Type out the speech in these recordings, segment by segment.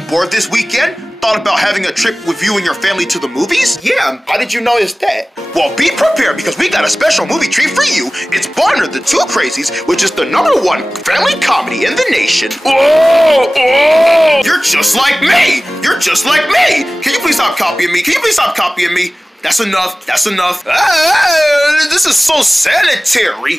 bored this weekend? Thought about having a trip with you and your family to the movies? Yeah, how did you notice that? Well, be prepared because we got a special movie treat for you. It's Bawner the Two Crazys, which is the number one family comedy in the nation. Oh, oh! You're just like me! You're just like me! Can you please stop copying me? Can you please stop copying me? That's enough. That's enough. Ah, this is so sanitary.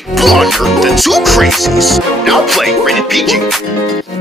Bawner the Two Crazys. Now play rated PG.